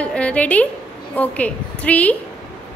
Uh, ready? Okay. 3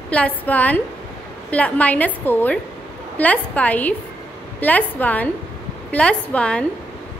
plus 1 plus minus 4 plus 5 plus 1 plus 1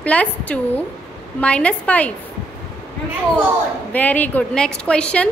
plus 2 minus 5. And 4. Very good. Next question.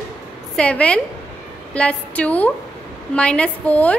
7 plus 2 minus 4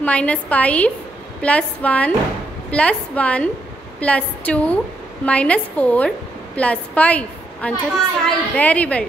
minus 5 plus 1 plus 1 plus 2 minus 4 plus 5. Answer Five. very well.